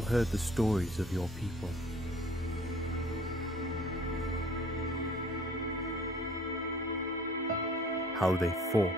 heard the stories of your people. How they fought.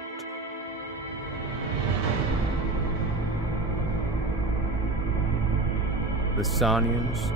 The Sarnians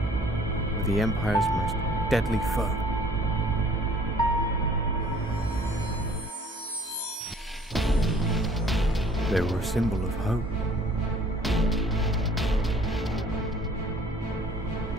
were the Empire's most deadly foe. They were a symbol of hope.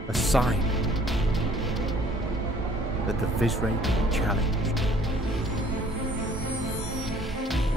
A sign that the be challenged.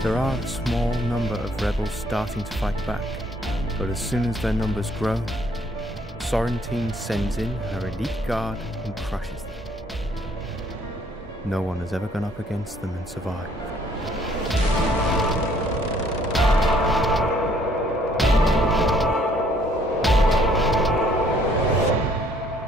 There are a small number of rebels starting to fight back, but as soon as their numbers grow, Sorrentine sends in her elite guard and crushes them. No one has ever gone up against them and survived.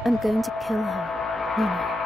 I'm going to kill her, you know.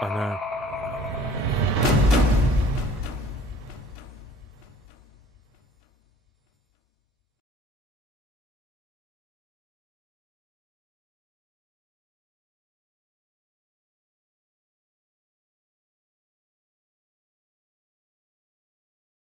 I know.